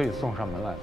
所以送上门来的。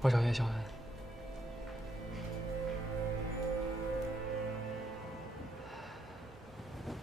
我找叶小恩。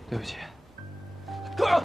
对不起。哥，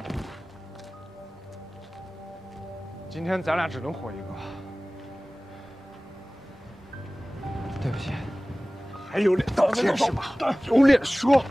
今天咱俩只能活一个。对不起。还有脸道歉是吧？有脸说。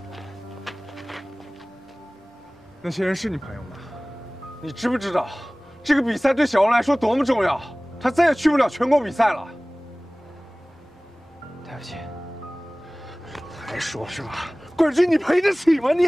那些人是你朋友吗？你知不知道，这个比赛对小欧来说多么重要？他再也去不了全国比赛了。对不起。还说是吧？冠军你赔得起吗你？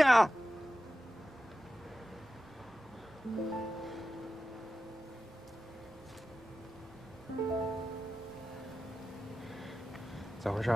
咋回事？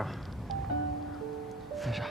没啥。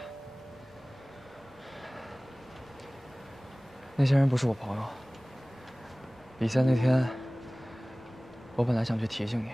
那些人不是我朋友。比赛那天，我本来想去提醒你，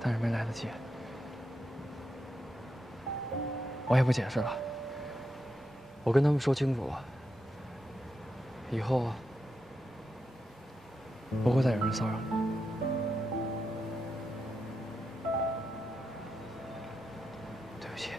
但是没来得及。我也不解释了。我跟他们说清楚了，以后不会再有人骚扰你。对不起。